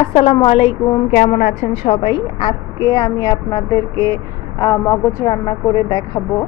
আসসালামু আলাইকুম, কেমন আছেন সবাই? আজকে আমি আপনাদেরকে মগজ রান্না করে দেখাবো।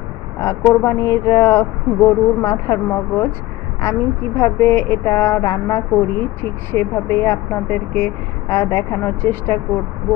কোরবানির গরুর মাথার মগজ। আমি কীভাবে এটা রান্না করি, ঠিক সেভাবে আপনাদেরকে দেখানোর চেষ্টা করব।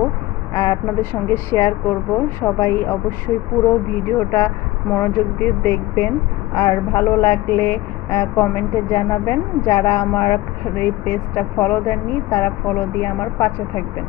আপনাদের সঙ্গে শেয়ার করব। সবাই অবশ্যই পুরো ভিডিওটা মনোযোগ দিয়ে দেখবেন আর ভালো লাগলে কমেন্টে জানাবেন। যারা আমার এই পেজটা ফলো দেননি, তারা ফলো দিয়ে আমার পাশে থাকবেন।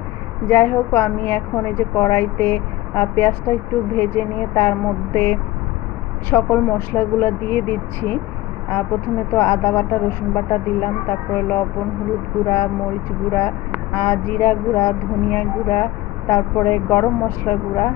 যাই হোক, আমি এখন এই যে কড়াইতে পেঁয়াজটা একটু ভেজে নিয়ে তার মধ্যে সকল মশলাগুলো দিয়ে দিচ্ছি। প্রথমে তো আদা বাটা, রসুন বাটা দিলাম। তারপরে লবণ, হলুদ গুঁড়া, মরিচ গুঁড়া জিরা গুঁড়া, ধনিয়া গুঁড়া তারপরে গরম মশলা গুঁড়া,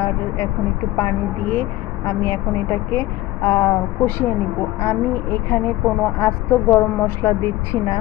আর এখন একটু পানি দিয়ে আমি এখন এটাকে কষিয়ে নিব। আমি এখানে কোনো আস্ত গরম মশলা দিচ্ছি না।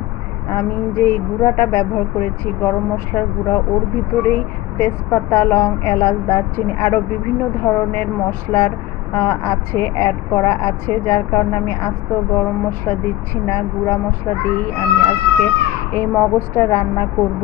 আমি যে গুঁড়াটা ব্যবহার করেছি, গরম মশলার গুঁড়া, ওর ভিতরেই তেজপাতা, লং, এলাচ, দারচিনি আরও বিভিন্ন ধরনের মশলার আছে অ্যাড করা আছে, যার কারণে আমি আস্ত গরম মশলা দিচ্ছি না। গুঁড়া মশলা দিয়েই আমি আজকে এই মগজটা রান্না করব।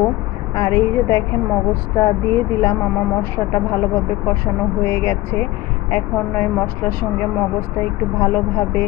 আর এই যে দেখেন মগজটা দিয়ে দিলাম, আমার মশলাটা ভালোভাবে কষানো হয়ে গেছে। এখন ওই মশলার সঙ্গে মগজটা একটু ভালোভাবে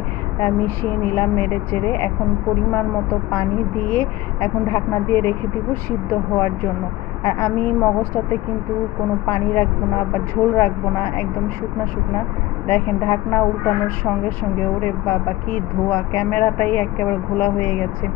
মিশিয়ে নিলাম নেড়ে চেড়ে। এখন পরিমাণ মতো পানি দিয়ে এখন ঢাকনা দিয়ে রেখে দিব সিদ্ধ হওয়ার জন্য। আর আমি মগজটাতে কিন্তু কোনো পানি রাখব না বা ঝোল রাখব না, একদম শুকনা শুকনা। দেখেন ঢাকনা উল্টানোর সঙ্গে সঙ্গে, ওরে বাবা, কি ধোয়া, ক্যামেরাটাই একেবারে ঘোলা হয়ে গেছে।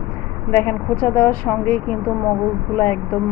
দেখেন, খোঁচা দেওয়ার সঙ্গেই কিন্তু মগজগুলো একদম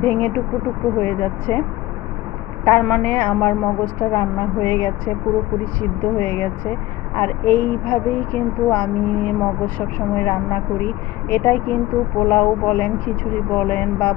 ভেঙে টুকরো টুকরো হয়ে যাচ্ছে। তার মানে আমার মগজটা রান্না হয়ে গেছে, পুরোপুরি সিদ্ধ হয়ে গেছে। আর এইভাবেই কিন্তু আমি মগজ সবসময় রান্না করি। এটাই কিন্তু পোলাও বলেন, খিচুড়ি বলেন বা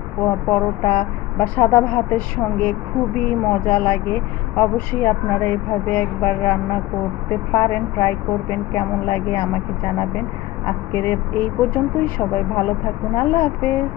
পরোটা বা সাদা ভাতের সঙ্গে খুবই মজা লাগে। অবশ্যই আপনারা এভাবে একবার রান্না করতে পারেন ট্রাই করবেন, কেমন লাগে আমাকে জানাবেন। আজকের এই পর্যন্তই। সবাই ভালো থাকুন। আল্লাহ হাফেজ।